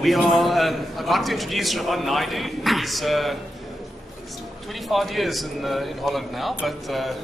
We are, um, I'd like to introduce Ravan Naidoo. He's, uh, 25 years in, uh, in Holland now, but uh,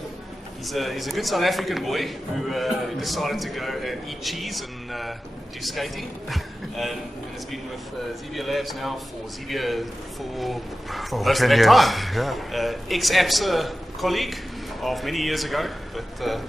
he's, a, he's a good South African boy who uh, decided to go and eat cheese and uh, do skating. and, and has been with uh, Xebia Labs now for Xebia for, For most of 10 that years, time. yeah. Uh, ex-APSA colleague of many years ago, but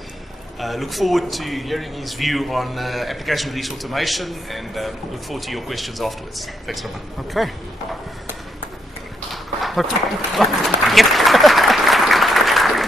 uh, look forward to hearing his view on uh, application release automation and uh, look forward to your questions afterwards. Thanks, Roman. Okay.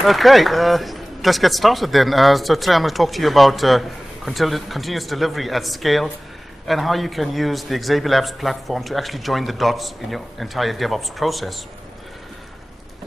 Okay, uh, let's get started then. Uh, so today I'm going to talk to you about uh, continu- continuous delivery at scale and how you can use the Xebia Labs platform to actually join the dots in your entire DevOps process.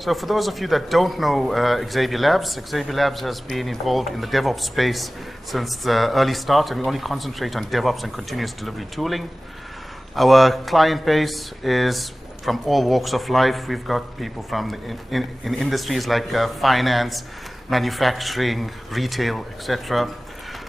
So for those of you that don't know uh, Xebia Labs, Xebia Labs has been involved in the DevOps space since the early start, and we only concentrate on DevOps and continuous delivery tooling. Our client base is from all walks of life. We've got people from in, in, in industries like uh, finance, manufacturing, retail, etc.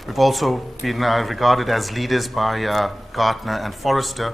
We've also been uh, regarded as leaders by uh, Gartner and Forrester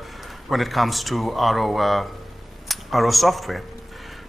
when it comes to RO, uh, RO software.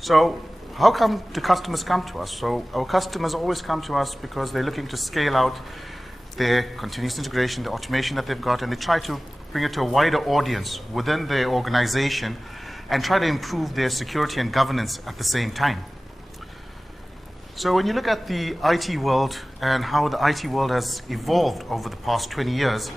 So, how come do customers come to us? So, our customers always come to us because they're looking to scale out their continuous integration, the automation that they've got, and they try to bring it to a wider audience within their organization and try to improve their security and governance at the same time. So when you look at the IT world and how the IT world has evolved over the past 20 years,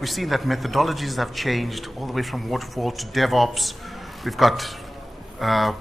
we've seen that methodologies have changed all the way from waterfall to DevOps. We've got uh,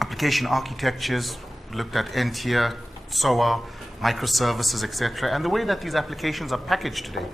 application architectures, looked at n-tier, SOA, microservices, etc. And the way that these applications are packaged today,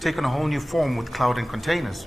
taken a whole new form with cloud and containers.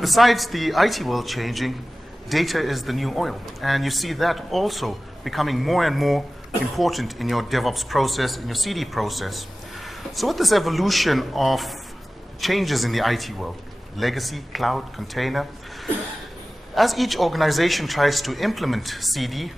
Besides the IT world changing, data is the new oil. And you see that also becoming more and more important in your DevOps process, in your CD process. So with this evolution of changes in the IT world, legacy, cloud, container, as each organization tries to implement CD,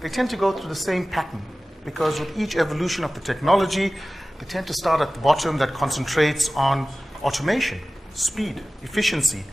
they tend to go through the same pattern because with each evolution of the technology, they tend to start at the bottom that concentrates on automation, speed, efficiency.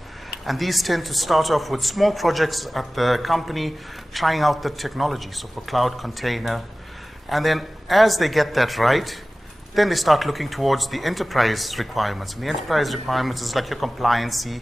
And these tend to start off with small projects at the company trying out the technology, so for cloud container. And then as they get that right, then they start looking towards the enterprise requirements. And the enterprise requirements is like your compliancy,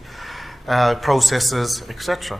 uh, processes, etc.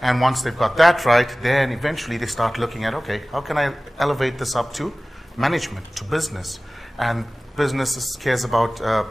And once they've got that right, then eventually they start looking at okay, how can I elevate this up to management, to business? And business cares about uh,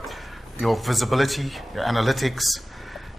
your visibility, your analytics,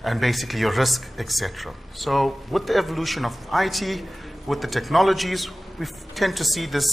and basically your risk, etc. So, with the evolution of IT, with the technologies, we tend to see this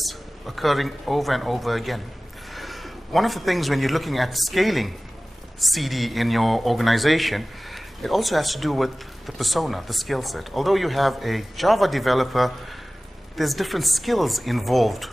occurring over and over again. One of the things when you're looking at scaling CD in your organization, it also has to do with the persona, the skill set. Although you have a Java developer, there's different skills involved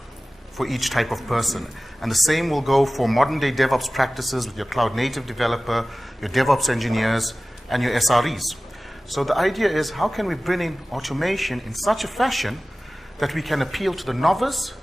for each type of person. And the same will go for modern day DevOps practices with your cloud native developer, your DevOps engineers, and your SREs. So the idea is how can we bring in automation in such a fashion that we can appeal to the novice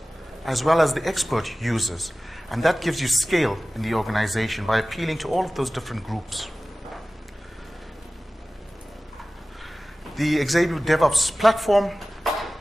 as well as the expert users. And that gives you scale in the organization by appealing to all of those different groups. The Xebia DevOps platform,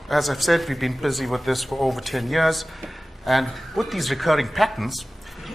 as I've said, we've been busy with this for over 10 years. And with these recurring patterns,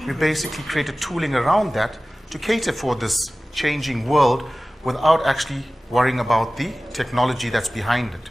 we basically created tooling around that to cater for this changing world without actually worrying about the technology that's behind it.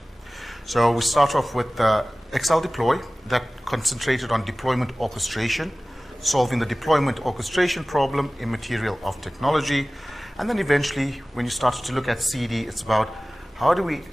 So we start off with uh, XL Deploy that concentrated on deployment orchestration, solving the deployment orchestration problem immaterial of technology. And then eventually, when you start to look at CD, it's about how do we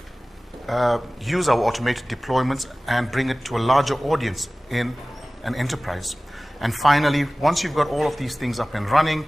uh, use our automated deployments and bring it to a larger audience in an enterprise. And finally, once you've got all of these things up and running,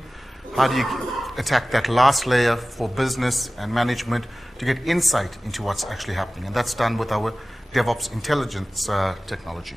how do you attack that last layer for business and management to get insight into what's actually happening? And that's done with our DevOps intelligence uh, technology.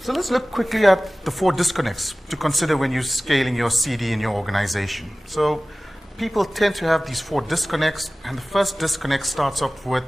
So let's look quickly at the four disconnects to consider when you're scaling your CD in your organization. So people tend to have these four disconnects, and the first disconnect starts off with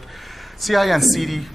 CI and CD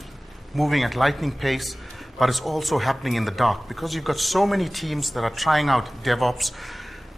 moving at lightning pace, but it's also happening in the dark because you've got so many teams that are trying out DevOps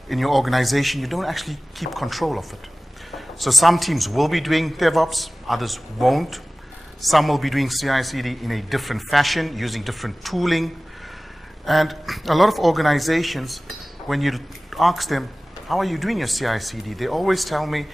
in your organization, you don't actually keep control of it. So some teams will be doing DevOps, others won't. Some will be doing CI/CD in a different fashion, using different tooling. And a lot of organizations, when you ask them, how are you doing your CI/CD? They always tell me,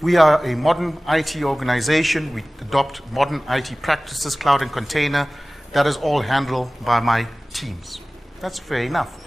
we are a modern IT organization. We adopt modern IT practices, cloud and container. That is all handled by my teams. That's fair enough.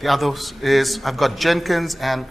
The other is I've got Jenkins and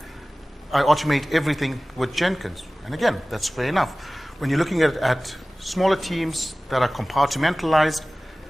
I automate everything with Jenkins. And again, that's fair enough. When you're looking at, at smaller teams that are compartmentalized,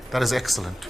that is excellent.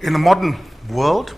In the modern world,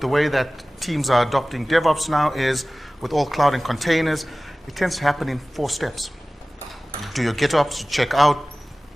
the way that teams are adopting DevOps now is with all cloud and containers, it tends to happen in four steps. Do your GitOps, check out,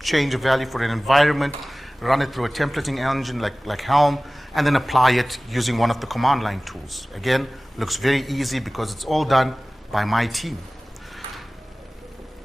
change a value for an environment, run it through a templating engine like, like Helm, and then apply it using one of the command line tools. Again, looks very easy because it's all done by my team.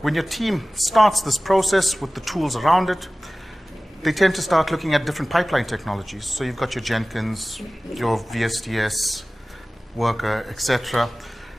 When your team starts this process with the tools around it, they tend to start looking at different pipeline technologies. So you've got your Jenkins, your VSTS, Wercker, etc.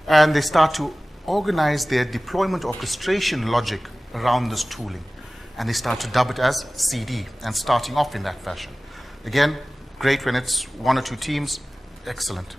And they start to organize their deployment orchestration logic around this tooling. And they start to dub it as CD and starting off in that fashion. Again, great when it's one or two teams, excellent.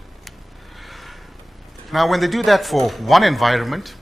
Now, when they do that for one environment,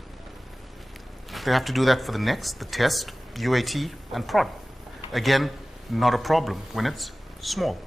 they have to do that for the next, the test, UAT, and prod. Again, not a problem when it's small.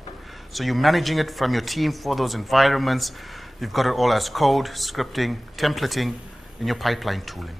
So you're managing it from your team for those environments. You've got it all as code, scripting, templating in your pipeline tooling.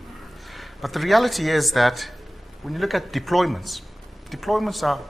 But the reality is that when you look at deployments, deployments are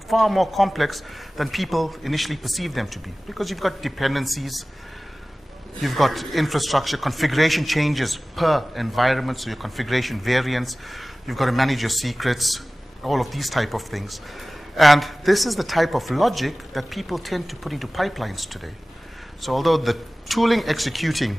far more complex than people initially perceive them to be because you've got dependencies, you've got infrastructure, configuration changes per environment, so your configuration variants, you've got to manage your secrets, all of these type of things. And this is the type of logic that people tend to put into pipelines today. So although the tooling executing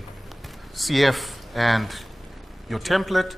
CF and your template,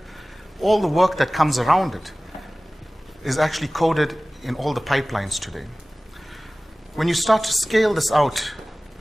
all the work that comes around it is actually coded in all the pipelines today. When you start to scale this out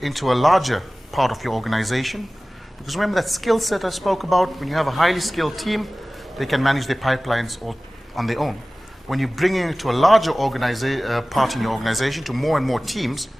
into a larger part of your organization, because remember that skill set I spoke about, when you have a highly skilled team, they can manage their pipelines all on their own. When you're bringing it to a larger uh, part in your organization, to more and more teams,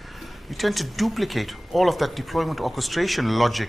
you tend to duplicate all of that deployment orchestration logic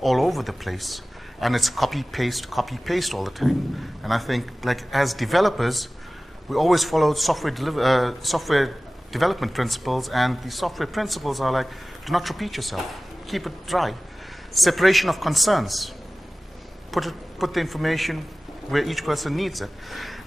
all over the place. And it's copy, paste, copy, paste all the time. And I think, like, as developers, we always follow software, uh, software development principles, and the software principles are like, do not repeat yourself, keep it dry. Separation of concerns, put, it, put the information where each person needs it.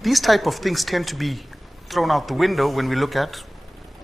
These type of things tend to be thrown out the window when we look at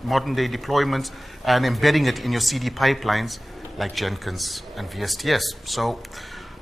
modern day deployments and embedding it in your CD pipelines like Jenkins and VSTS. So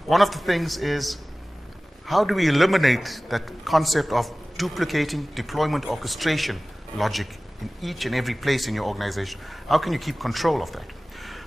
one of the things is how do we eliminate that concept of duplicating deployment orchestration logic in each and every place in your organization. How can you keep control of that?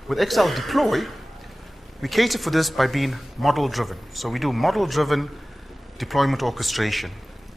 With XL Deploy, we cater for this by being model driven. So we do model driven deployment orchestration,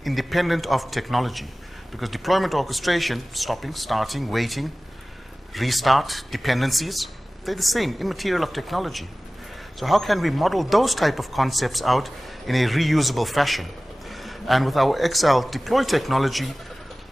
independent of technology. Because deployment orchestration, stopping, starting, waiting, restart, dependencies, they're the same, immaterial of technology. So how can we model those type of concepts out in a reusable fashion? And with our XL deploy technology,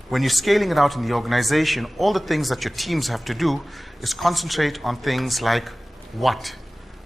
when you're scaling it out in the organization, all the things that your teams have to do is concentrate on things like what?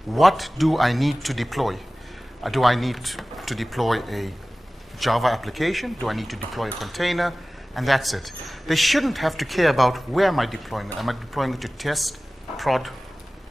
What do I need to deploy? Uh, do I need to deploy a Java application? Do I need to deploy a container? And that's it. They shouldn't have to care about where am I deploying it. Am I deploying it to test, prod?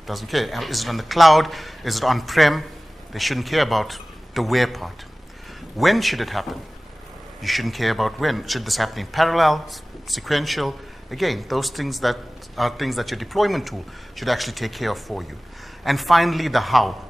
Doesn't care. Is it on the cloud? Is it on-prem? They shouldn't care about the where part. When should it happen? You shouldn't care about when. Should this happen in parallel, sequential? Again, those things that are things that your deployment tool should actually take care of for you. And finally, the how.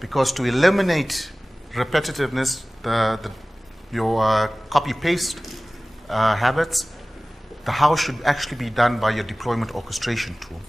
Because to eliminate repetitiveness, the, the, your uh, copy paste uh, habits, the how should actually be done by your deployment orchestration tool.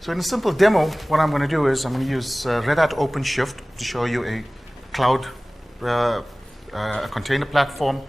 So in a simple demo, what I'm going to do is I'm going to use uh, Red Hat OpenShift to show you a cloud uh, uh, container platform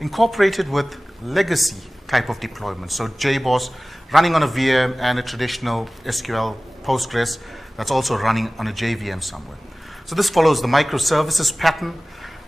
incorporated with legacy type of deployment. So JBoss running on a VM and a traditional SQL Postgres that's also running on a JVM somewhere. So this follows the microservices pattern,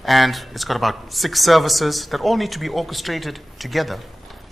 and it's got about six services that all need to be orchestrated together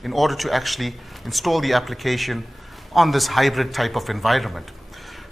in order to actually install the application on this hybrid type of environment.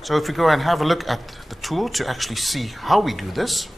So if we go and have a look at the tool to actually see how we do this,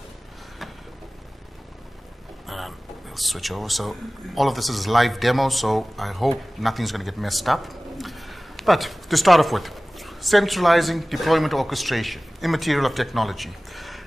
um, we'll switch over. So all of this is live demo, so I hope nothing's going to get messed up. But to start off with, centralizing deployment orchestration, immaterial of technology.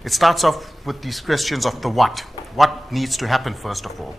It starts off with these questions of the what. What needs to happen first of all?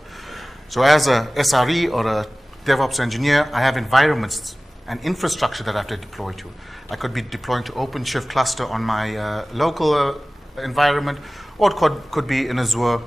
So as a SRE or a DevOps engineer, I have environments and infrastructure that I have to deploy to. I could be deploying to OpenShift cluster on my uh, local uh, environment, or it could, could be in Azure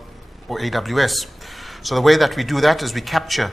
or AWS. So the way that we do that is we capture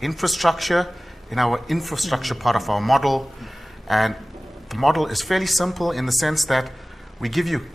infrastructure in our infrastructure part of our model, and the model is fairly simple in the sense that we give you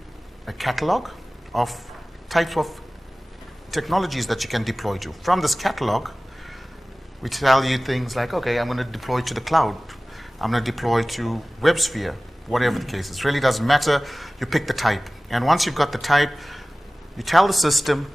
a catalog of types of technologies that you can deploy to. From this catalog, we tell you things like, okay, I'm going to deploy to the cloud. I'm going to deploy to WebSphere, whatever the case is. It really doesn't matter. You pick the type. And once you've got the type, you tell the system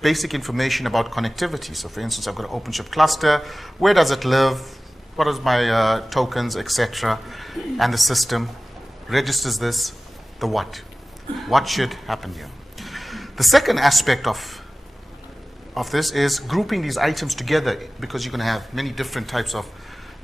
basic information about connectivity. So for instance, I've got an OpenShift cluster. Where does it live? What is my uh, tokens, etc. And the system registers this, the what. What should happen here? The second aspect of of this is grouping these items together because you're going to have many different types of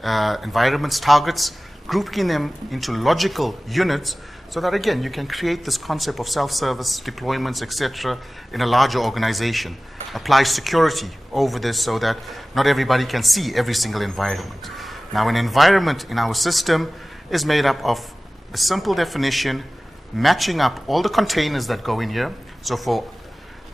uh, environments, targets, grouping them into logical units so that again you can create this concept of self-service deployments, etc., in a larger organization. Apply security over this so that not everybody can see every single environment. Now, an environment in our system is made up of a simple definition matching up all the containers that go in here. So for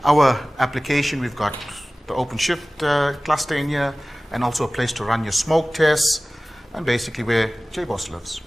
our application, we've got the OpenShift uh, cluster in here and also a place to run your smoke tests and basically where JBoss lives.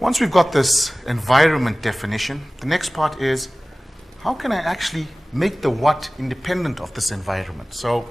Once we've got this environment definition, the next part is how can I actually make the what independent of this environment? So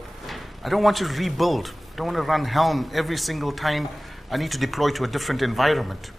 I don't want to rebuild. I don't want to run Helm every single time I need to deploy to a different environment.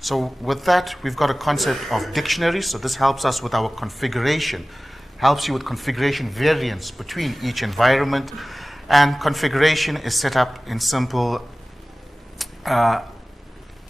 So with that, we've got a concept of dictionaries. So this helps us with our configuration, helps you with configuration variance between each environment. And configuration is set up in simple uh,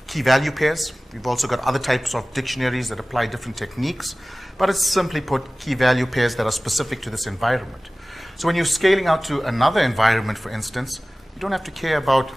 key value pairs. We've also got other types of dictionaries that apply different techniques, but it's simply put key value pairs that are specific to this environment. So when you're scaling out to another environment, for instance, you don't have to care about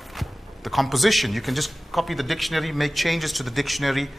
the composition. You can just copy the dictionary, make changes to the dictionary,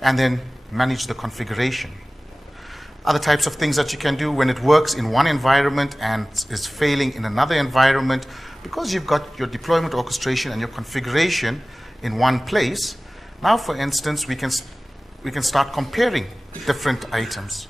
and then manage the configuration. Other types of things that you can do when it works in one environment and is failing in another environment, because you've got your deployment orchestration and your configuration in one place, now for instance, we can, we can start comparing different items.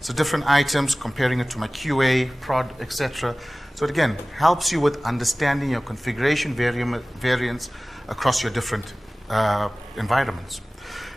So different items, comparing it to my QA, prod, etc. So it again helps you with understanding your configuration variance across your different uh, environments.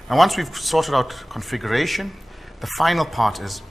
And once we've sorted out configuration, the final part is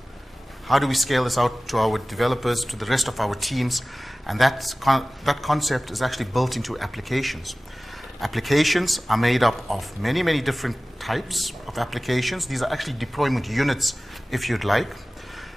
how do we scale this out to our developers, to the rest of our teams? And that, con- that concept is actually built into applications. Applications are made up of many, many different types of applications. These are actually deployment units, if you'd like.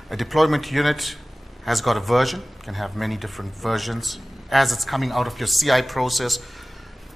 A deployment unit has got a version, can have many different versions. As it's coming out of your CI process,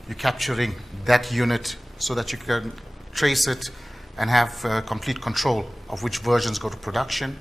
you're capturing that unit so that you can trace it and have uh, complete control of which versions go to production.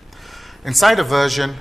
Inside a version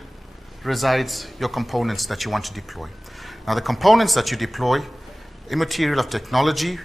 resides your components that you want to deploy. Now, the components that you deploy immaterial of technology,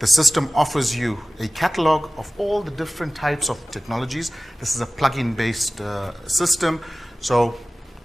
the system offers you a catalog of all the different types of technologies. This is a plugin based uh, system. So,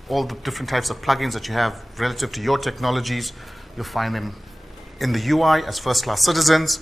all the different types of plugins that you have relative to your technologies, you'll find them in the UI as first class citizens.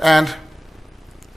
And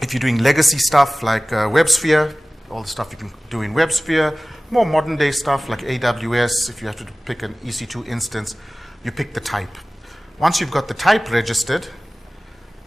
if you're doing legacy stuff like uh, WebSphere, all the stuff you can do in WebSphere, more modern day stuff like AWS, if you have to pick an EC2 instance, you pick the type. Once you've got the type registered,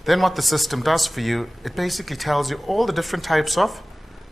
then what the system does for you, it basically tells you all the different types of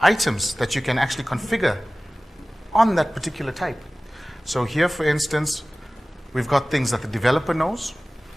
items that you can actually configure on that particular type. So here, for instance, we've got things that the developer knows.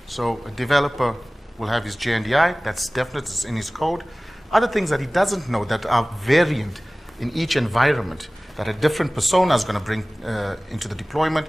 So a developer will have his JNDI, that's definite, it's in his code. Other things that he doesn't know that are variant in each environment that a different persona is going to bring uh, into the deployment,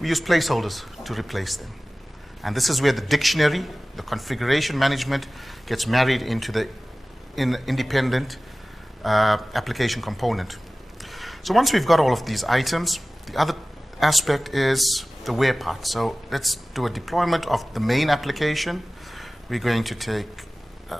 we use placeholders to replace them. And this is where the dictionary, the configuration management, gets married into the in independent uh, application component. So once we've got all of these items, the other aspect is the where part. So let's do a deployment of the main application. We're going to take uh,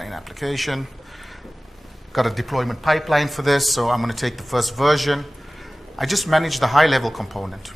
main application. Got a deployment pipeline for this, so I'm going to take the first version. I just manage the high level component.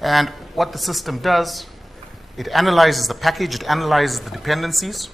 And what the system does, it analyzes the package, it analyzes the dependencies,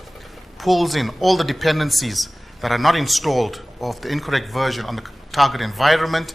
pulls in all the dependencies that are not installed of the incorrect version on the target environment,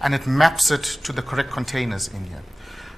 and it maps it to the correct containers in here.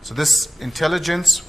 So this intelligence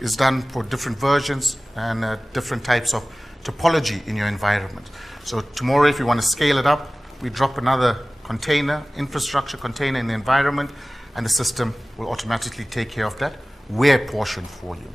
is done for different versions and uh, different types of topology in your environment. So tomorrow, if you want to scale it up, we drop another container, infrastructure container in the environment, and the system will automatically take care of that where portion for you.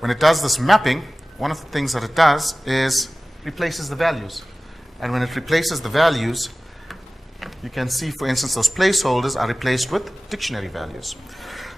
When it does this mapping, one of the things that it does is replaces the values. And when it replaces the values, you can see, for instance, those placeholders are replaced with dictionary values.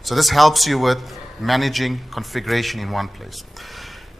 So this helps you with managing configuration in one place.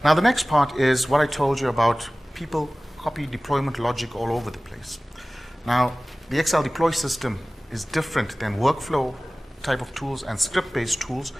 Now the next part is what I told you about people copy deployment logic all over the place. Now the XL deploy system is different than workflow type of tools and script-based tools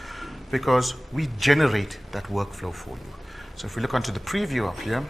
because we generate that workflow for you. So if we look onto the preview up here,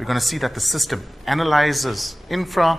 we're going to see that the system analyzes infra,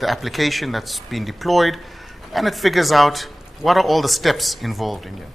the application that's been deployed, and it figures out what are all the steps involved in here.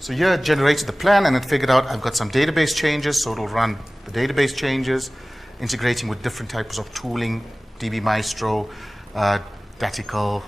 So here it generated the plan and it figured out I've got some database changes, so it'll run the database changes, integrating with different types of tooling, DB Maestro, uh, Datical,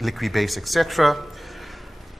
Liquibase, etc.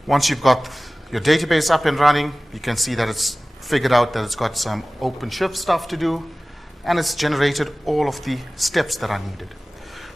Once you've got your database up and running, you can see that it's figured out that it's got some OpenShift stuff to do, and it's generated all of the steps that are needed.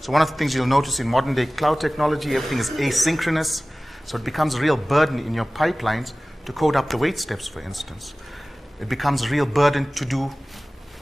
So one of the things you'll notice in modern day cloud technology, everything is asynchronous, so it becomes a real burden in your pipelines to code up the wait steps, for instance. It becomes a real burden to do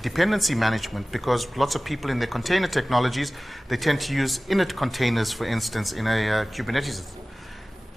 dependency management because lots of people in their container technologies, they tend to use init containers, for instance, in a uh, Kubernetes.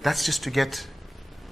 That's just to get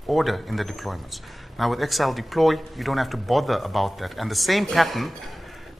order in the deployments. Now with XL deploy, you don't have to bother about that. And the same pattern,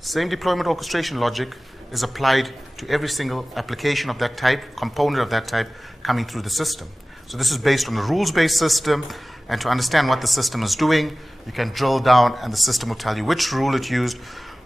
same deployment orchestration logic is applied to every single application of that type, component of that type coming through the system. So this is based on a rules-based system, and to understand what the system is doing, you can drill down and the system will tell you which rule it used,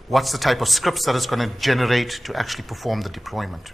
what's the type of scripts that it's going to generate to actually perform the deployment.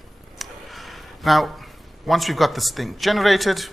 Now, once we've got this thing generated,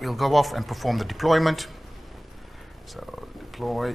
we'll go off and perform the deployment. So deploy.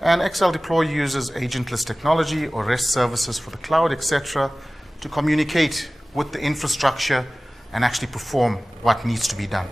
And XL Deploy uses agentless technology or REST services for the cloud, etc., to communicate with the infrastructure and actually perform what needs to be done.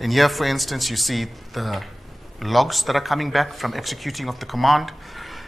In here, for instance, you see the logs that are coming back from executing of the command,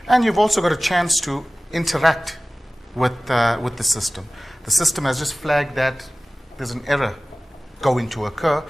and you've also got a chance to interact with, uh, with the system. The system has just flagged that there's an error going to occur,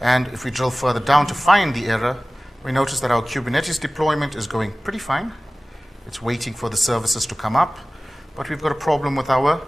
and if we drill further down to find the error, we notice that our Kubernetes deployment is going pretty fine. It's waiting for the services to come up, but we've got a problem with our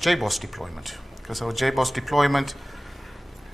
JBoss deployment because our JBoss deployment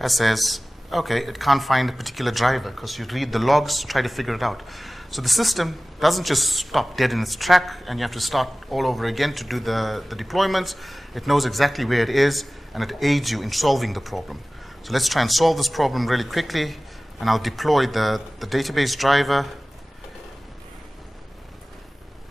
says, okay, it can't find a particular driver because you read the logs, try to figure it out. So the system doesn't just stop dead in its track and you have to start all over again to do the, the deployments. It knows exactly where it is and it aids you in solving the problem. So let's try and solve this problem really quickly and I'll deploy the, the database driver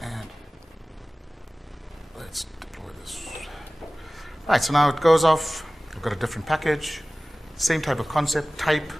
and let's deploy this. Right, so now it goes off. We've got a different package, same type of concept, type,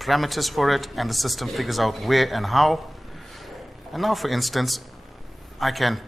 parameters for it, and the system figures out where and how. And now, for instance, I can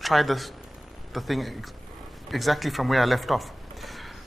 try the, the thing ex exactly from where I left off.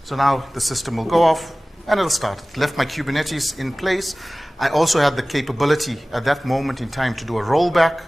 So now the system will go off and it'll start. It left my Kubernetes in place. I also had the capability at that moment in time to do a rollback,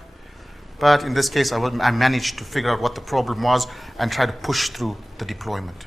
but in this case, I, I managed to figure out what the problem was and try to push through the deployment.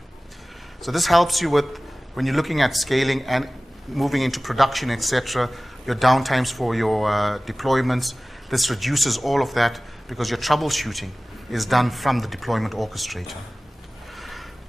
So this helps you with when you're looking at scaling and moving into production, etc., your downtimes for your uh, deployments. This reduces all of that because you're troubleshooting is done from the deployment orchestrator.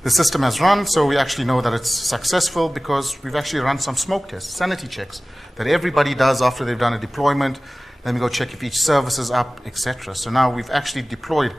The system has run, so we actually know that it's successful because we've actually run some smoke tests, sanity checks, that everybody does after they've done a deployment. Let me go check if each service is up, etc. So now we've actually deployed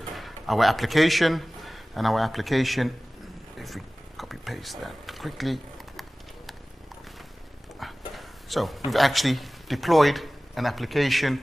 our application, and our application, if we copy paste that quickly. So we've actually deployed an application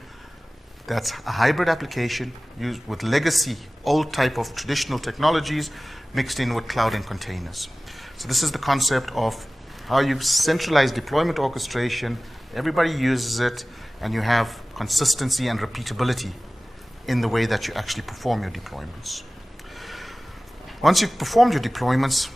that's a hybrid application used with legacy, old type of traditional technologies mixed in with cloud and containers. So this is the concept of how you centralize deployment orchestration, everybody uses it, and you have consistency and repeatability in the way that you actually perform your deployments. Once you've performed your deployments,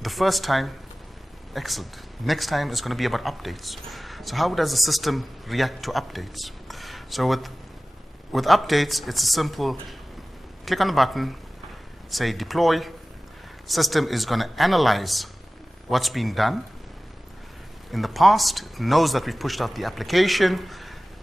the first time, excellent. Next time is going to be about updates. So how does the system react to updates? So with, with updates, it's a simple click on the button, say deploy. System is going to analyze what's been done. In the past, knows that we've pushed out the application,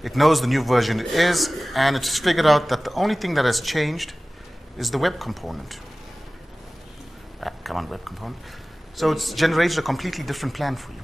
it knows the new version it is, and it's figured out that the only thing that has changed is the web component. Ah, come on, web component. So it's generated a completely different plan for you.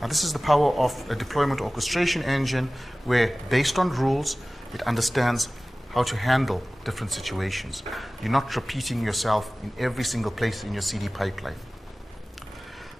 Now, this is the power of a deployment orchestration engine where, based on rules, it understands how to handle different situations. You're not repeating yourself in every single place in your CD pipeline.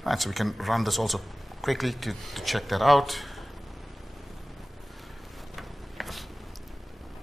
All right, so we can run this also quickly to, to check that out.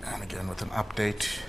And again with an update.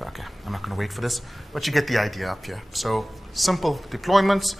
Okay, I'm not going to wait for this, but you get the idea up here. So simple deployments.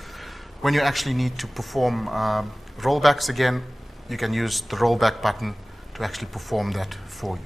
When you actually need to perform um, rollbacks again, you can use the rollback button to actually perform that for you.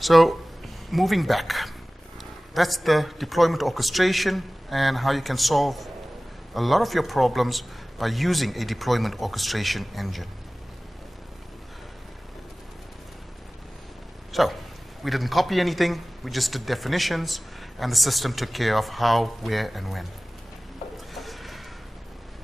So moving back, that's the deployment orchestration and how you can solve a lot of your problems by using a deployment orchestration engine. So we didn't copy anything, we just did definitions, and the system took care of how, where, and when.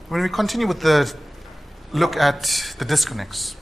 When we continue with the look at the disconnects,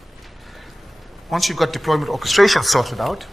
once you've got deployment orchestration sorted out,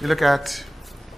you look at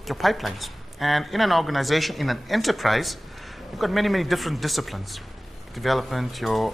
your pipelines. And in an organization, in an enterprise, you've got many, many different disciplines development, your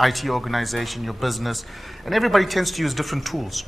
IT organization, your business, and everybody tends to use different tools.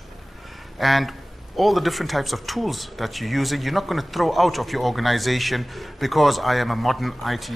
And all the different types of tools that you're using, you're not going to throw out of your organization because I am a modern IT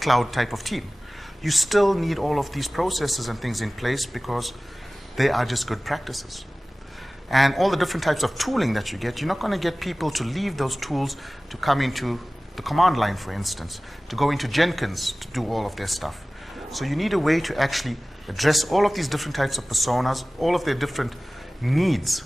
cloud type of team. You still need all of these processes and things in place because they are just good practices. And all the different types of tooling that you get, you're not going to get people to leave those tools to come into the command line, for instance, to go into Jenkins to do all of their stuff. So you need a way to actually address all of these different types of personas, all of their different needs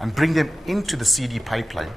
and bring them into the CD pipeline.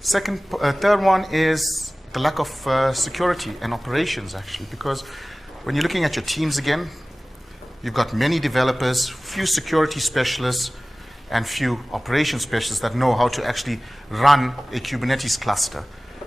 Second, uh, third one is the lack of uh, security and operations, actually, because when you're looking at your teams again, you've got many developers, few security specialists, and few operation specialists that know how to actually run a Kubernetes cluster,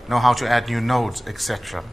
know how to add new nodes, etc.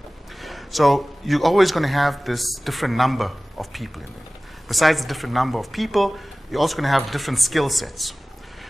So you're always going to have this different number of people in there. Besides the different number of people, you're also going to have different skill sets.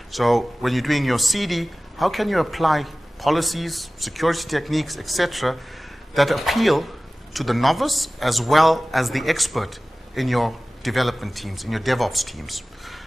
So when you're doing your CD, how can you apply policies, security techniques, etc., that appeal to the novice as well as the expert in your development teams, in your DevOps teams?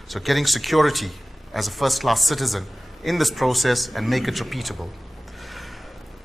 So getting security as a first-class citizen in this process and make it repeatable.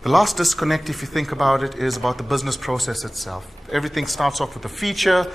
The last disconnect, if you think about it, is about the business process itself. Everything starts off with a feature,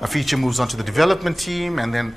a feature moves on to the development team, and then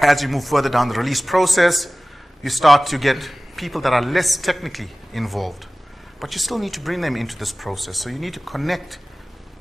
as you move further down the release process, you start to get people that are less technically involved. But you still need to bring them into this process. So you need to connect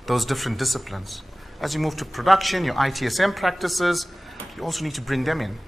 those different disciplines. As you move to production, your ITSM practices, you also need to bring them in.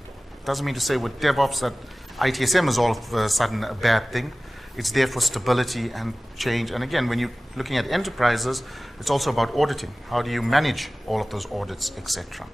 Doesn't mean to say with DevOps that ITSM is all of a sudden a bad thing. It's there for stability and change. And again, when you're looking at enterprises, it's also about auditing. How do you manage all of those audits, etc.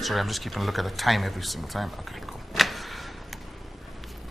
Sorry, I'm just keeping a look at the time every single time. Okay.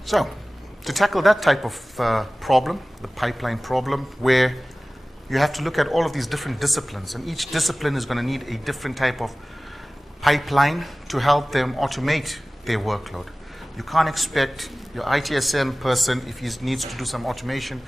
So, to tackle that type of uh, problem, the pipeline problem, where you have to look at all of these different disciplines, and each discipline is going to need a different type of pipeline to help them automate their workload. You can't expect your ITSM person, if he needs to do some automation,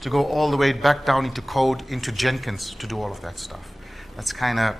to go all the way back down into code, into Jenkins to do all of that stuff. That's kind of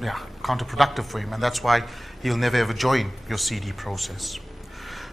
yeah, counterproductive for him, and that's why he'll never ever join your CD process.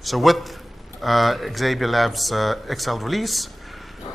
So with uh, Xebia Labs uh, XL release,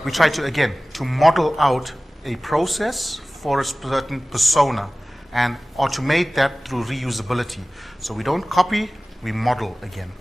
we try to, again, to model out a process for a certain persona and automate that through reusability. So we don't copy, we model again.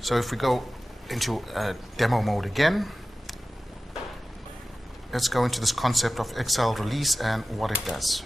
So if we go into uh, demo mode again, let's go into this concept of XL release and what it does.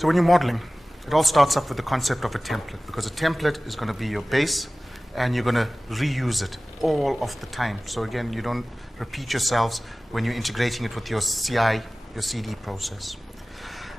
So when you're modeling, it all starts up with the concept of a template because a template is going to be your base and you're going to reuse it all of the time. So again, you don't repeat yourselves when you're integrating it with your CI, your CD process.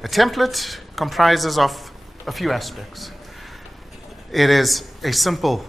A template comprises of a few aspects. It is a simple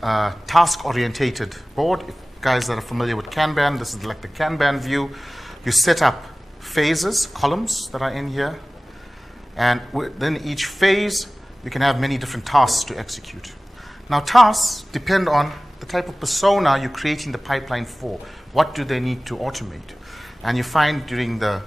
uh, task-orientated board. If guys that are familiar with Kanban, this is like the Kanban view. You set up phases, columns that are in here, and within each phase, you can have many different tasks to execute. Now, tasks depend on the type of persona you're creating the pipeline for. What do they need to automate? And you find during the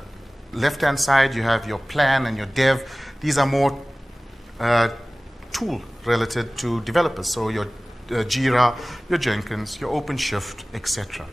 left hand side, you have your plan and your dev. These are more uh, tool related to developers. So your uh, Jira, your Jenkins, your OpenShift, etc.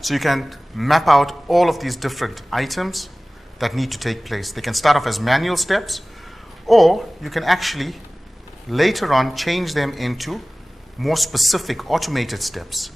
So you can map out all of these different items that need to take place. They can start off as manual steps, or you can actually later on change them into more specific automated steps.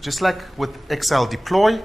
Just like with XL Deploy,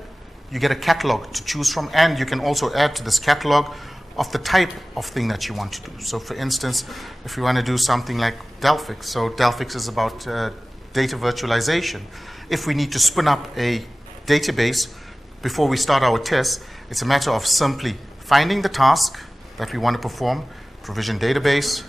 you get a catalog to choose from, and you can also add to this catalog of the type of thing that you want to do. So, for instance, if you want to do something like Delphix, so Delphix is about uh, data virtualization. If we need to spin up a database before we start our test, it's a matter of simply finding the task that we want to perform, provision database,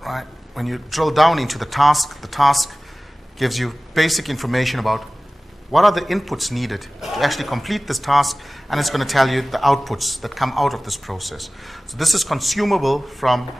right? When you drill down into the task, the task gives you basic information about what are the inputs needed to actually complete this task, and it's going to tell you the outputs that come out of this process. So this is consumable from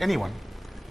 anyone.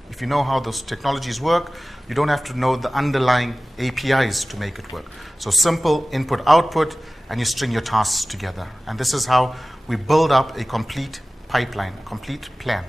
If you know how those technologies work, you don't have to know the underlying APIs to make it work. So simple input output, and you string your tasks together. And this is how we build up a complete pipeline, a complete plan.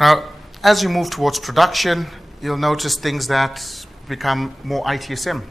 Now, as you move towards production, you'll notice things that become more ITSM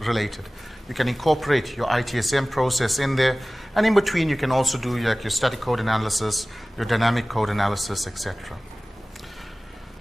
related. You can incorporate your ITSM process in there, and in between, you can also do like your static code analysis, your dynamic code analysis, etc.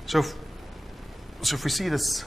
So, if, so if we see this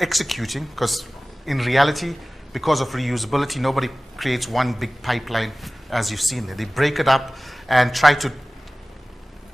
executing, because in reality, because of reusability, nobody creates one big pipeline as you've seen there. They break it up and try to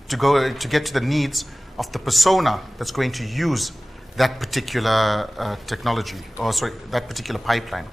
to go to get to the needs of the persona that's going to use that particular uh, technology, or sorry, that particular pipeline.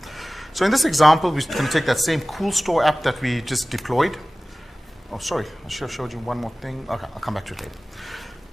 So in this example, we can take that same cool store app that we just deployed. Oh, sorry, I should have showed you one more thing. Okay, I'll come back to it later.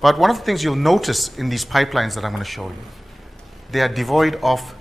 But one of the things you'll notice in these pipelines that I'm going to show you, they are devoid of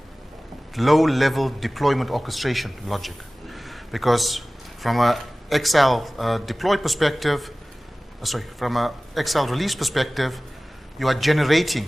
low-level deployment orchestration logic. Because from a XL uh, deploy perspective, uh, sorry, from a XL release perspective, you are generating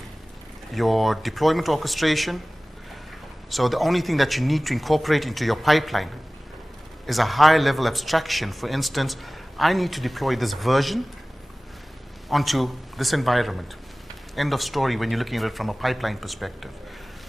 your deployment orchestration. So the only thing that you need to incorporate into your pipeline is a high level abstraction. For instance, I need to deploy this version onto this environment. End of story when you're looking at it from a pipeline perspective.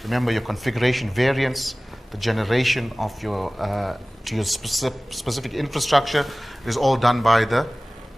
Remember your configuration variants, the generation of your uh, to your specific, specific infrastructure is all done by the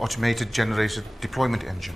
automated generated deployment engine.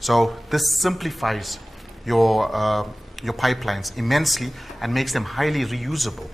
So this simplifies your, uh, your pipelines immensely and makes them highly reusable.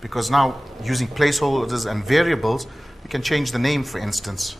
Because now using placeholders and variables, we can change the name, for instance,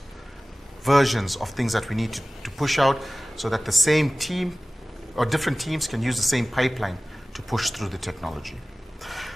versions of things that we need to, to push out so that the same team or different teams can use the same pipeline to push through the technology.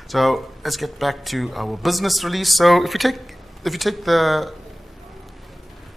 So let's get back to our business release. So if you take if you take the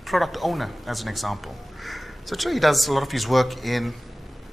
product owner as an example. So Trey does a lot of his work in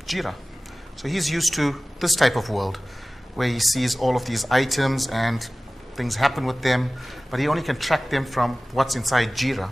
Jira. So he's used to this type of world where he sees all of these items and things happen with them, but he only can track them from what's inside Jira.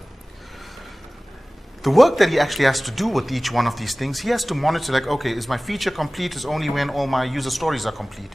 The work that he actually has to do with each one of these things, he has to monitor like, okay, is my feature complete? Is only when all my user stories are complete.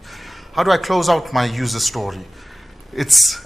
How do I close out my user story? It's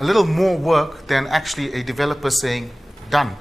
a little more work than actually a developer saying done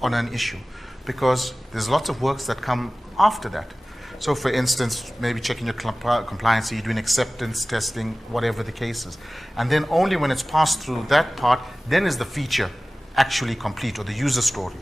on an issue because there's lots of works that come after that. So, for instance, maybe checking your compliance, you're doing acceptance testing, whatever the case is. And then only when it's passed through that part, then is the feature actually complete or the user story.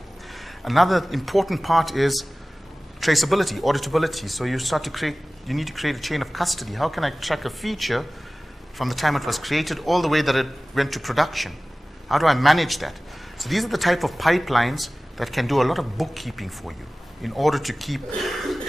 Another important part is traceability, auditability. So you start to create, you need to create a chain of custody. How can I track a feature from the time it was created all the way that it went to production? How do I manage that? So these are the type of pipelines that can do a lot of bookkeeping for you in order to keep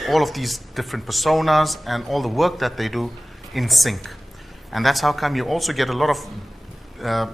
all of these different personas and all the work that they do in sync. And that's how come you also get a lot of uh,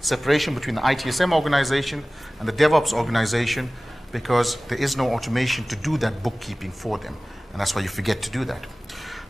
separation between the ITSM organization and the DevOps organization because there is no automation to do that bookkeeping for them. And that's why you forget to do that.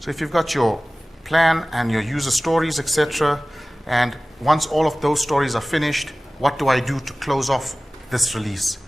So if you've got your plan and your user stories, etc., and once all of those stories are finished, what do I do to close off this release?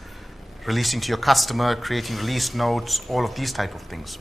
Releasing to your customer, creating release notes, all of these type of things.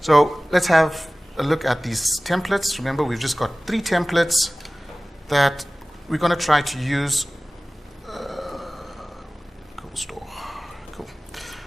So let's have a look at these templates. Remember, we've just got three templates that we're going to try to use. Uh, cool store.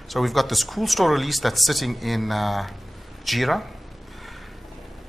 So we've got this cool store release that's sitting in uh, Jira.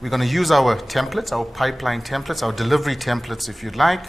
We're going to use our templates, our pipeline templates, our delivery templates, if you'd like,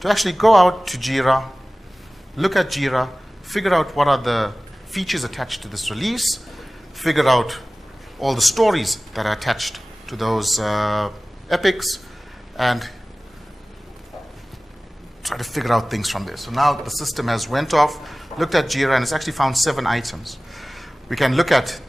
to actually go out to Jira, look at Jira, figure out what are the features attached to this release, figure out all the stories that are attached to those uh, epics, and try to figure out things from there. So now the system has went off, looked at Jira, and it's actually found seven items. We can look at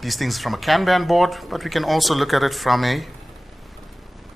these things from a Kanban board, but we can also look at it from a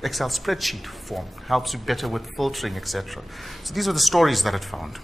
Excel spreadsheet form. Helps you better with filtering, etc. So these are the stories that it found.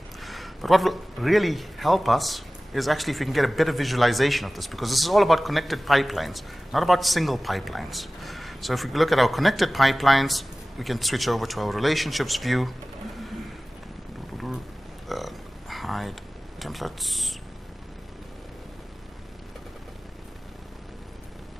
But what will really help us is actually if we can get a better visualization of this, because this is all about connected pipelines, not about single pipelines. So if we look at our connected pipelines, we can switch over to our relationships view. Uh, hide templates.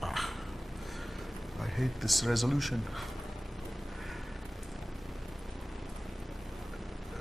I hate this resolution.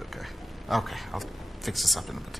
Okay, okay, I'll fix this up in a bit.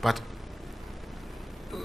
But uh,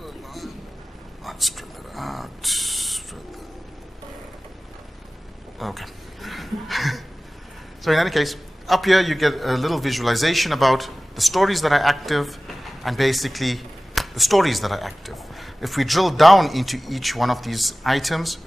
let's spread that out. Okay. so in any case, up here you get a little visualization about the stories that are active and basically the stories that are active. If we drill down into each one of these items,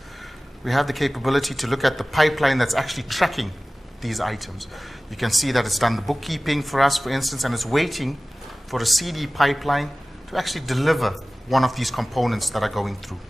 we have the capability to look at the pipeline that's actually tracking these items. You can see that it's done the bookkeeping for us, for instance, and it's waiting for a CD pipeline to actually deliver one of these components that are going through.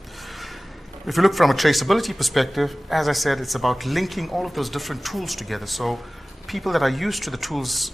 If you look from a traceability perspective, as I said, it's about linking all of those different tools together. So people that are used to the tools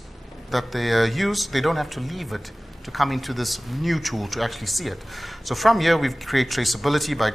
that they uh, use, they don't have to leave it to come into this new tool to actually see it. So from here, we create traceability by,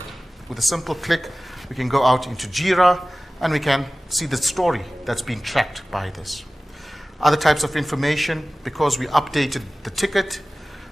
with a simple click, we can go out into Jira and we can see the story that's being tracked by this. Other types of information, because we updated the ticket,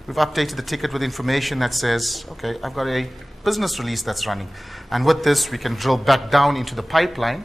we've updated the ticket with information that says, okay, I've got a business release that's running. And with this, we can drill back down into the pipeline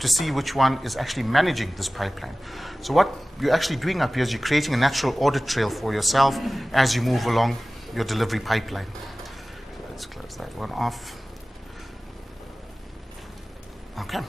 to see which one is actually managing this pipeline. So what you're actually doing up here is you're creating a natural audit trail for yourself as you move along your delivery pipeline. Let's close that one off. Okay.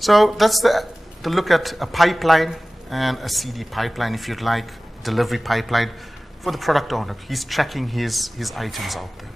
So that's the, the look at a pipeline and a CD pipeline, if you'd like, delivery pipeline for the product owner. He's tracking his, his items out there.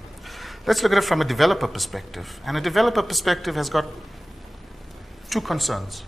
Let's look at it from a developer perspective. And a developer perspective has got two concerns.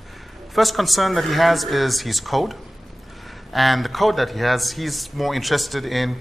First concern that he has is his code. And the code that he has, he's more interested in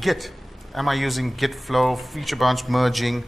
Git. Am I using Git flow, feature branch merging,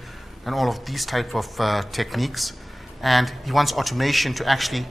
and all of these type of uh, techniques? And he wants automation to actually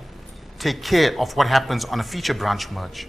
take care of what happens on a feature branch merge.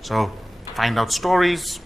So find out stories,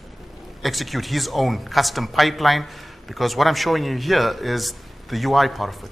execute his own custom pipeline because what I'm showing you here is the UI part of it.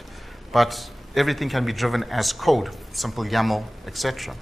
But everything can be driven as code, simple YAML, etc.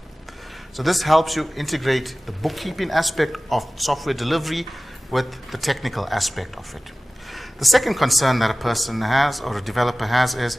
So this helps you integrate the bookkeeping aspect of software delivery with the technical aspect of it. The second concern that a person has or a developer has is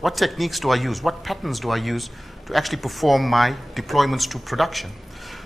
what techniques do I use? What patterns do I use to actually perform my deployments to production?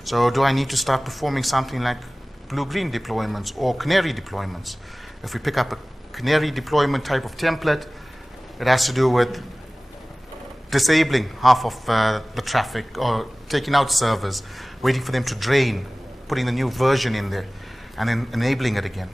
So do I need to start performing something like blue-green deployments or canary deployments? If we pick up a canary deployment type of template, it has to do with disabling half of uh, the traffic or taking out servers, waiting for them to drain, putting the new version in there, and then enabling it again.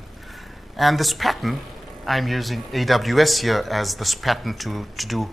And this pattern, I'm using AWS here as this pattern to, to do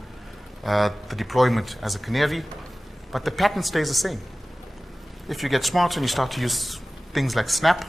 uh, the deployment as a canary, but the pattern stays the same. If you get smart and you start to use things like Snap,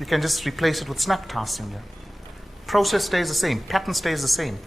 you can just replace it with Snap tasks in here. Process stays the same, pattern stays the same,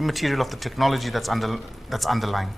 immaterial of the technology that's, under, that's underlying.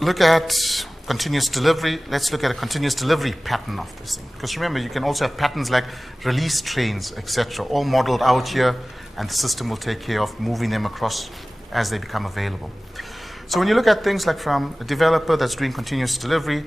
Look at continuous delivery. Let's look at a continuous delivery pattern of this thing. Because remember, you can also have patterns like release trains, etc., all modeled out here, and the system will take care of moving them across as they become available. So when you look at things like from a developer that's doing continuous delivery,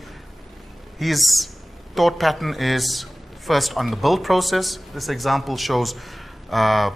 his thought pattern is first on the build process. This example shows uh,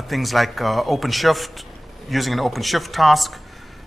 things like uh, OpenShift, using an OpenShift task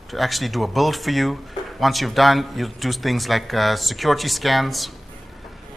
to actually do a build for you. Once you've done, you do things like uh, security scans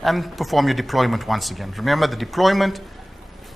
and perform your deployment once again. Remember the deployment,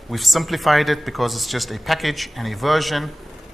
we've simplified it because it's just a package and a version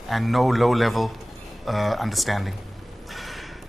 and no low level uh, understanding.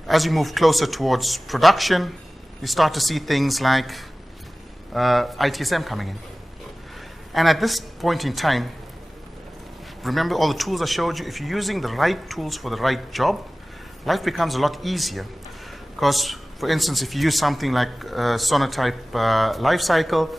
As you move closer towards production, you start to see things like uh, ITSM coming in. And at this point in time, remember all the tools I showed you? If you're using the right tools for the right job, life becomes a lot easier. Because, for instance, if you use something like uh, Sonatype uh, Lifecycle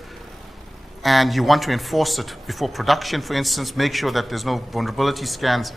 and you want to enforce it before production, for instance, make sure that there's no vulnerability scans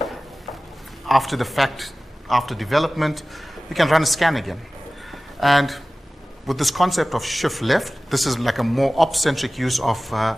after the fact, after development, you can run a scan again. And with this concept of shift left, this is like a more op-centric use of, uh,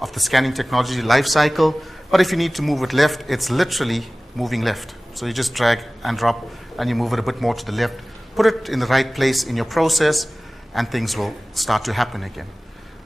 of the scanning technology lifecycle. But if you need to move it left, it's literally moving left. So you just drag and drop and you move it a bit more to the left. Put it in the right place in your process and things will start to happen again.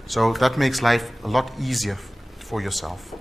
So that makes life a lot easier for yourself.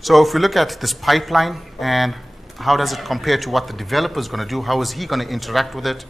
So if we look at this pipeline and how does it compare to what the developer is going to do, how is he going to interact with it,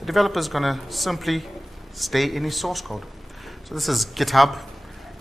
the developer is going to simply stay in his source code. So this is GitHub.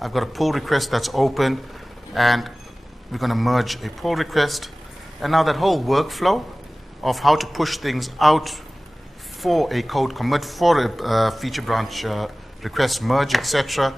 I've got a pull request that's open and we're going to merge a pull request. And now that whole workflow of how to push things out for a code commit, for a uh, feature branch uh, request merge, etc.,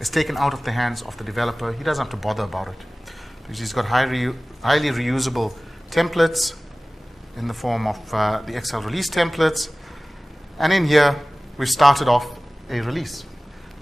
is taken out of the hands of the developer. He doesn't have to bother about it because he's got highly, highly reusable templates in the form of uh, the XL release templates. And in here, we've started off a release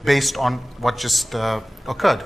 based on what just uh, occurred.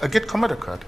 A git commit occurred.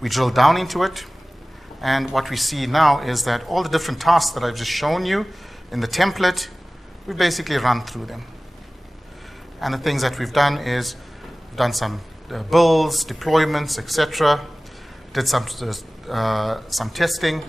We drill down into it, and what we see now is that all the different tasks that I've just shown you in the template, we basically run through them. And the things that we've done is we've done some uh, builds, deployments, etc. Did some uh, some testing,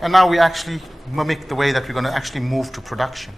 and now we actually mimic the way that we're going to actually move to production.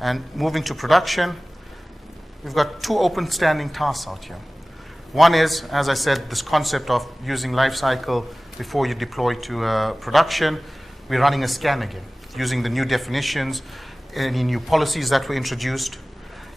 And moving to production, we've got two open standing tasks out here. One is, as I said, this concept of using lifecycle before you deploy to uh, production. We're running a scan again, using the new definitions, any new policies that were introduced.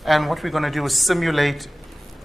And what we're going to do is simulate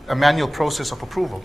a manual process of approval.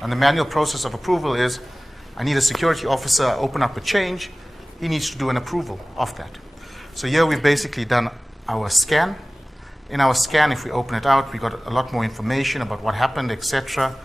And the manual process of approval is I need a security officer, open up a change, he needs to do an approval of that. So here we've basically done our scan. In our scan, if we open it out, we got a lot more information about what happened, etc.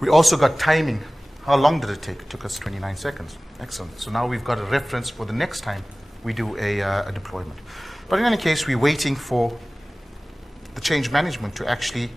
We also got timing. How long did it take? It took us 29 seconds. Excellent. So now we've got a reference for the next time we do a, uh, a deployment. But in any case, we're waiting for the change management to actually.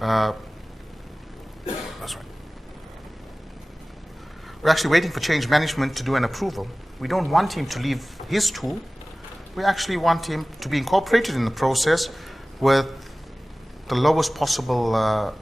Uh, that's right. We're actually waiting for change management to do an approval. We don't want him to leave his tool. We actually want him to be incorporated in the process with the lowest possible uh,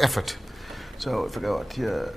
effort. So if I go out here.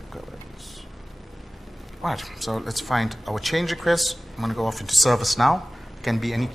Right, so let's find our change request. I'm going to go off into ServiceNow. It can be any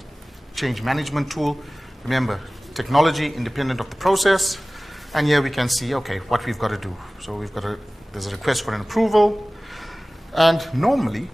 change management tool. Remember, technology independent of the process. And here we can see, okay, what we've got to do. So we've got a, there's a request for an approval. And normally,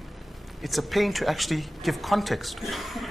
it's a pain to actually give context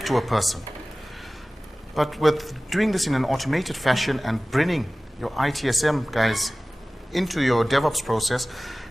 to a person. But with doing this in an automated fashion and bringing your ITSM guys into your DevOps process,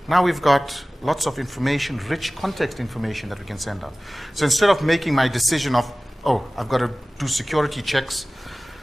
now we've got lots of information, rich context information that we can send out. So instead of making my decision of, oh, I've got to do security checks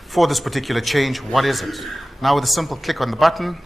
for this particular change, what is it? Now with a simple click on the button,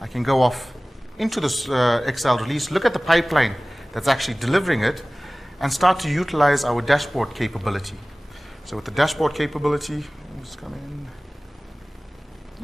I can go off into this uh, XL release, look at the pipeline that's actually delivering it, and start to utilize our dashboard capability. So with the dashboard capability, just come in.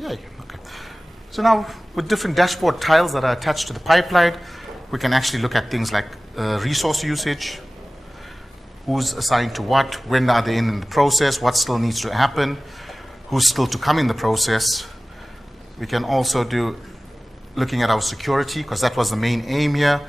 Yay, okay. So now with different dashboard tiles that are attached to the pipeline, we can actually look at things like uh, resource usage, who's assigned to what, when are they in the process, what still needs to happen, who's still to come in the process. We can also do looking at our security, because that was the main aim here.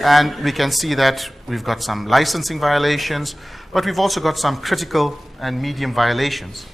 And we can see that we've got some licensing violations, but we've also got some critical and medium violations.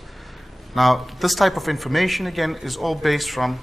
Now, this type of information, again, is all based from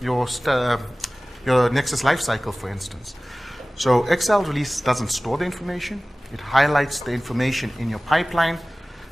your, uh, your Nexus lifecycle, for instance. So XL release doesn't store the information. It highlights the information in your pipeline,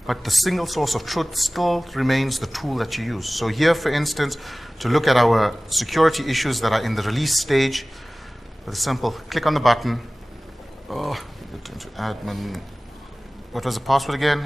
but the single source of truth still remains the tool that you use. So here, for instance, to look at our security issues that are in the release stage, with a simple click on the button. Oh, admin. What was the password again?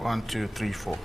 One, two, three, four.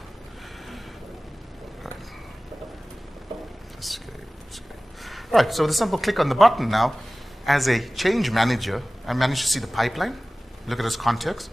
Right, so with a simple click on the button now, as a change manager, I manage to see the pipeline, look at its context,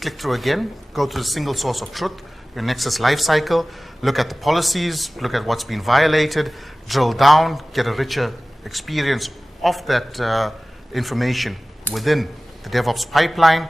click through again, go to the single source of truth, your Nexus lifecycle, look at the policies, look at what's been violated, drill down, get a richer experience of that uh, information within the DevOps pipeline.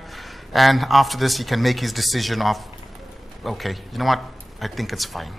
And after this, he can make his decision of, okay, you know what, I think it's fine.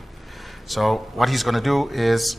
So what he's going to do is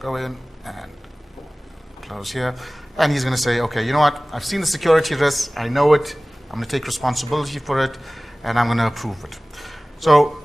go in and close here. And he's going to say, okay, you know what? I've seen the security risk. I know it. I'm going to take responsibility for it, and I'm going to approve it. So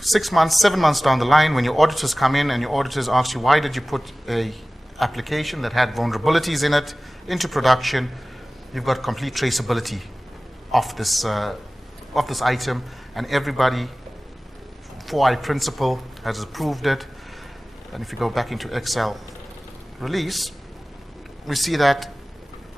six months, seven months down the line, when your auditors come in and your auditors ask you, why did you put a application that had vulnerabilities in it into production, you've got complete traceability of this, uh, of this item, and everybody, four-eyes principle, has approved it. And if you go back into XL release, we see that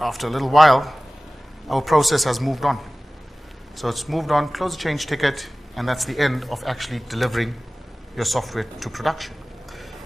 after a little while, our process has moved on. So it's moved on, close the change ticket, and that's the end of actually delivering your software to production.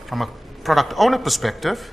From a product owner perspective,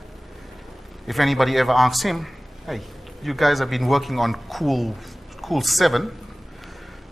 if anybody ever asks him, hey, you guys have been working on Cool, cool 7,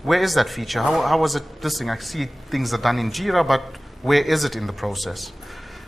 where is that feature? How, how was it this thing? I see things are done in Jira, but where is it in the process?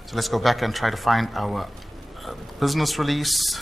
So let's go back and try to find our uh, business release.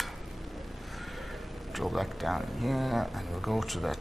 Drill back down here, and we'll go to that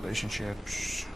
relationships.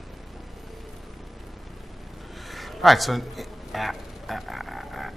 All right, so uh, uh, uh, uh,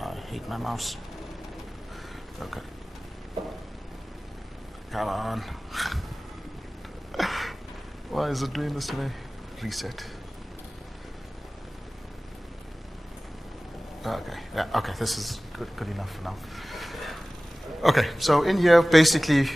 I hate my mouse. Okay. Come on. Why is it doing this to me? Reset. Okay, yeah, okay, this is good, good enough for now. Okay, so in here, basically,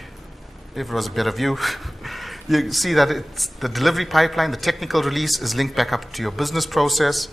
if it was a better view, you see that it's the delivery pipeline, the technical release is linked back up to your business process.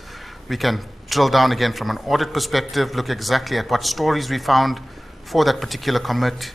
We can drill down again from an audit perspective, look exactly at what stories we found for that particular commit,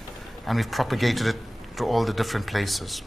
and we've propagated it to all the different places.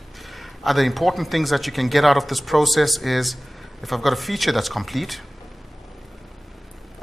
Other important things that you can get out of this process is if I've got a feature that's complete,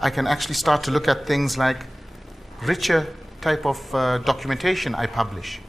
I can actually start to look at things like richer type of uh, documentation I publish.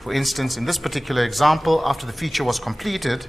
For instance, in this particular example, after the feature was completed,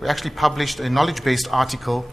we actually published a knowledge-based article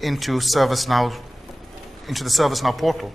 into ServiceNow, into the ServiceNow portal.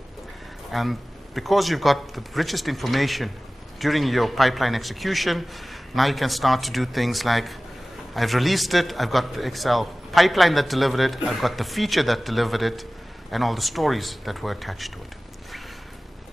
And because you've got the richest information during your pipeline execution, now you can start to do things like I've released it, I've got the XL pipeline that delivered it, I've got the feature that delivered it, and all the stories that were attached to it.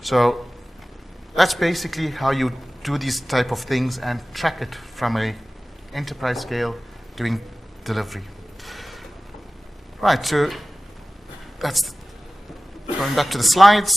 So that's basically how you do these type of things and track it from a enterprise scale doing delivery. Right, so that's going back to the slides.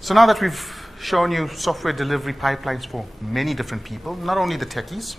So now that we've shown you software delivery pipelines for many different people, not only the techies,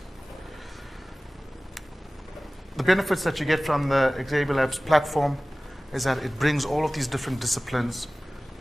the benefits that you get from the Xebia Labs platform is that it brings all of these different disciplines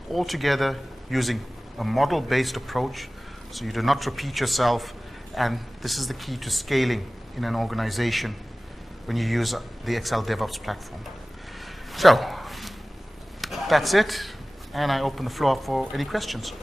all together using a model-based approach so you do not repeat yourself and this is the key to scaling in an organization when you use the XL DevOps platform. So that's it and I open the floor for any questions.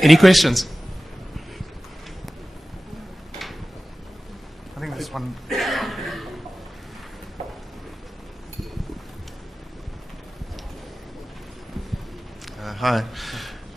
Any questions? I think this one. Uh, hi.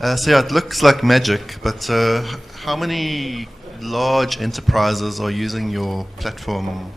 Uh, so yeah, it looks like magic, but uh, how many large enterprises are using your platform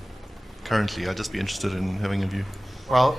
currently? I'd just be interested in having a view. Well,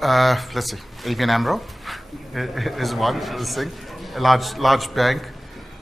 uh, let's see. ABN AMRO is one, this thing. A large, large bank.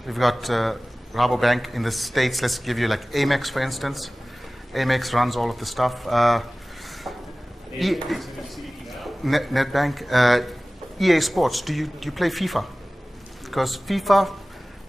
We've got uh, Rabobank in the States. Let's give you like Amex, for instance. Amex runs all of the stuff. Uh, e- Net, Nedbank. Uh, EA Sports. Do you, do you play FIFA? Because FIFA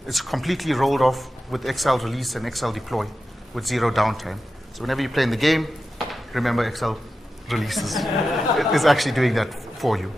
is completely rolled off with XL release and XL Deploy with zero downtime. So whenever you play in the game, remember XL releases. it is actually doing that for you.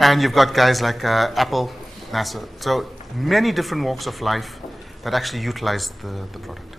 And you've got guys like uh, Apple, NASA. So many different walks of life that actually utilize the, the product.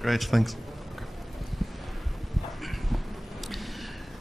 Great, thanks.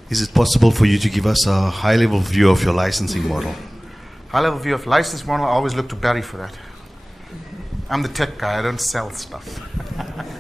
Is it possible for you to give us a high level view of your licensing model? High level view of license model, I always look to Barry for that. I'm the tech guy, I don't sell stuff.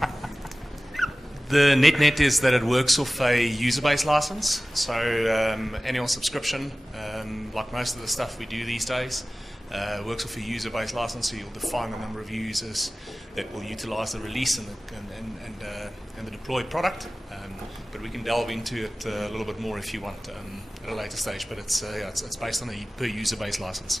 The net net is that it works off a user-based license, so um, annual subscription, um, like most of the stuff we do these days, uh, works off a user-based license. So you'll define the number of users that will utilize the release and the, and, and, and, uh, and the deployed product. Um, but we can delve into it uh, a little bit more if you want um, at a later stage. But it's, uh, yeah, it's, it's based on a per user-based license.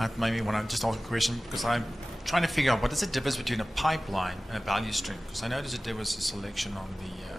I maybe want to just ask a question because I'm trying to figure out what is the difference between a pipeline and a value stream. Because I noticed that there was a selection on the uh,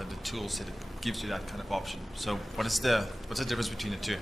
uh, the tools that it gives you that kind of option. So what is the what's the difference between the two?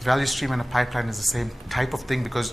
Value stream and a pipeline is the same type of thing because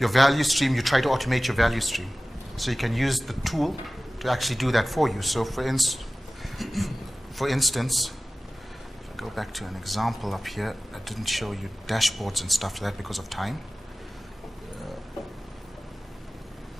your value stream, you try to automate your value stream. So you can use the tool to actually do that for you. So for, inst- for instance, if I go back to an example up here, I didn't show you dashboards and stuff like that because of time. Uh,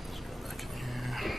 let's go back in here.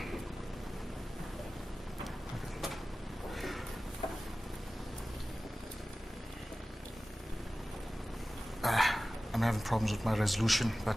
Ah, I'm having problems with my resolution, but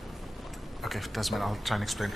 okay, it doesn't matter. I'll try and explain.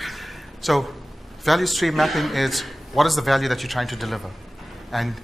So, value stream mapping is what is the value that you're trying to deliver? And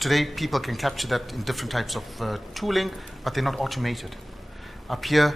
today, people can capture that in different types of uh, tooling, but they're not automated. Up here,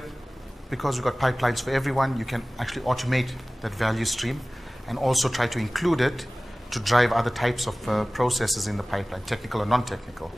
because we've got pipelines for everyone, you can actually automate that value stream and also try to include it to drive other types of uh, processes in the pipeline, technical or non technical.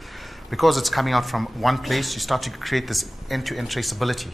Because it's coming out from one place, you start to create this end to end traceability.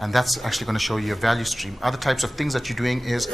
And that's actually going to show you a value stream. Other types of things that you're doing is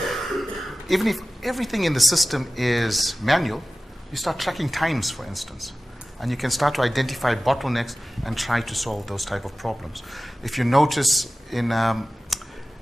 even if everything in the system is manual, you start tracking times, for instance. And you can start to identify bottlenecks and try to solve those type of problems. If you notice in, um,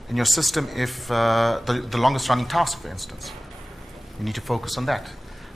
in your system, if uh, the, the longest running task, for instance, you need to focus on that.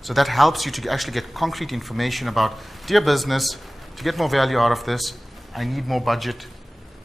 So that helps you to actually get concrete information about, dear business, to get more value out of this, I need more budget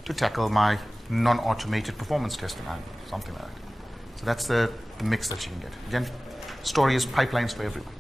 to tackle my non-automated performance testing, something like that. So that's the, the mix that you can get. Again, story is pipelines for everyone.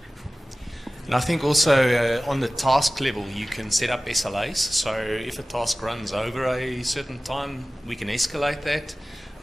And I think also uh, on the task level, you can set up SLAs. So if a task runs over a certain time, we can escalate that.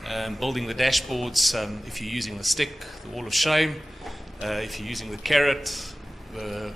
um, building the dashboards, um, if you're using the stick, the wall of shame, uh, if you're using the carrot, the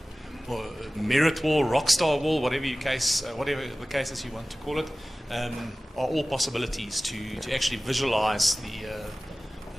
or merit wall, rockstar wall, whatever case, uh, whatever the cases you want to call it, um, are all possibilities to, to actually visualize the, uh,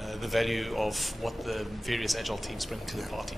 uh, the value of what the various agile teams bring to the party.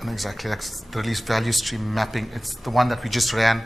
And exactly, that's the release value stream mapping. It's the one that we just ran.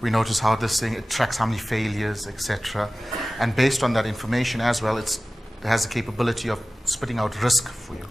We notice how this thing it tracks how many failures, etc. And based on that information as well, it's, it has the capability of spitting out risk for you.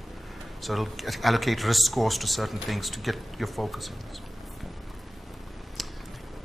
So it'll allocate risk scores to certain things to get your focus on this.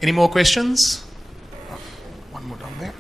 Any more questions? One more down there.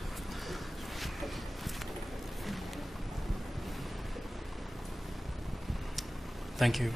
Thank you.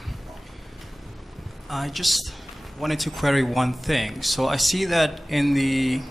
I just wanted to query one thing. So I see that in the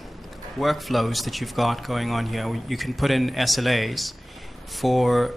workflows that you've got going on here, you can put in SLAs for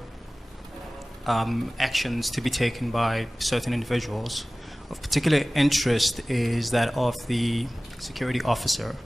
um, actions to be taken by certain individuals. Of particular interest is that of the security officer,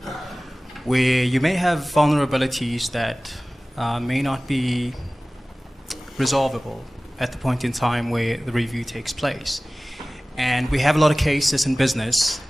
where you may have vulnerabilities that uh, may not be resolvable at the point in time where the review takes place. And we have a lot of cases in business,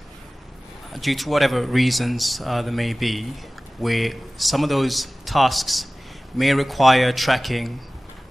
uh, due to whatever reasons uh, there may be, where some of those tasks may require tracking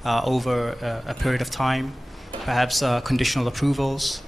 uh, over a, a, period of time, perhaps uh, conditional approvals,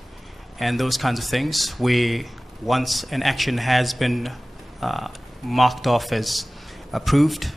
and those kinds of things, where once an action has been marked off as approved,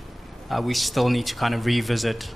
uh, we still need to kind of revisit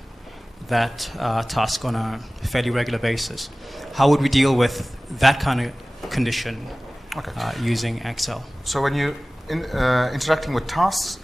that uh, task on a fairly regular basis. How would we deal with that kind of condition okay. uh, using XL? So when you in, uh, interacting with tasks,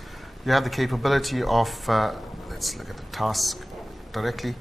you have the capability of uh, let's look at the task directly.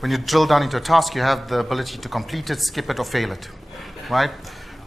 When you drill down into a task, you have the ability to complete it, skip it, or fail it. Right?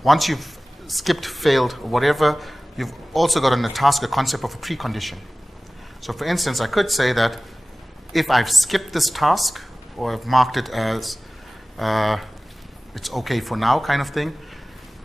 Once you've skipped, failed, whatever, you've also got in the task a concept of a precondition. So, for instance, I could say that if I've skipped this task or I've marked it as uh, it's okay for now kind of thing,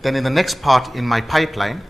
then in the next part in my pipeline,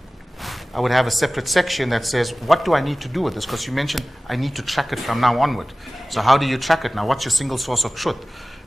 I would have a separate section that says, what do I need to do with this? Because you mentioned I need to track it from now onward. So how do you track it now? What's your single source of truth?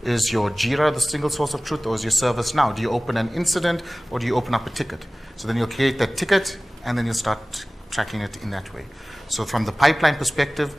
Is your Jira the single source of truth or is your ServiceNow? Do you open an incident or do you open up a ticket? So then you'll create that ticket and then you'll start tracking it in that way. So from the pipeline perspective,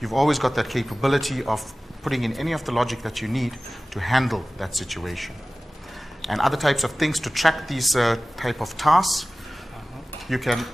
you've always got that capability of putting in any of the logic that you need to handle that situation. And other types of things to track these uh, type of tasks, you can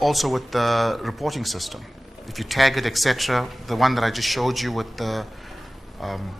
also with the reporting system. If you tag it, etc., the one that I just showed you with the um,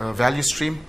uh, value stream,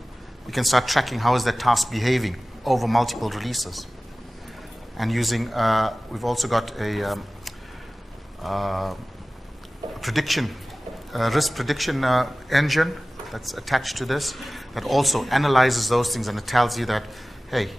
you can start tracking how is that task behaving over multiple releases. And using, uh, we've also got a um, uh, prediction, uh, risk prediction uh, engine that's attached to this that also analyzes those things and it tells you that, hey,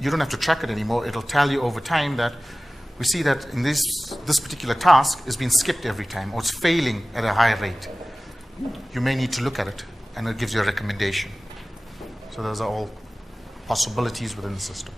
you don't have to track it anymore. It'll tell you over time that we see that in this, this particular task is being skipped every time or it's failing at a high rate. You may need to look at it and it gives you a recommendation. So those are all possibilities within the system.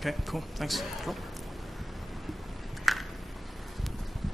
Okay? Cool. Thanks. Cool.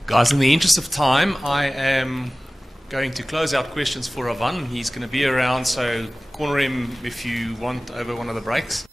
Guys, in the interest of time, I am going to close out questions for Ravan. He's going to be around, so corner him if you want over one of the breaks.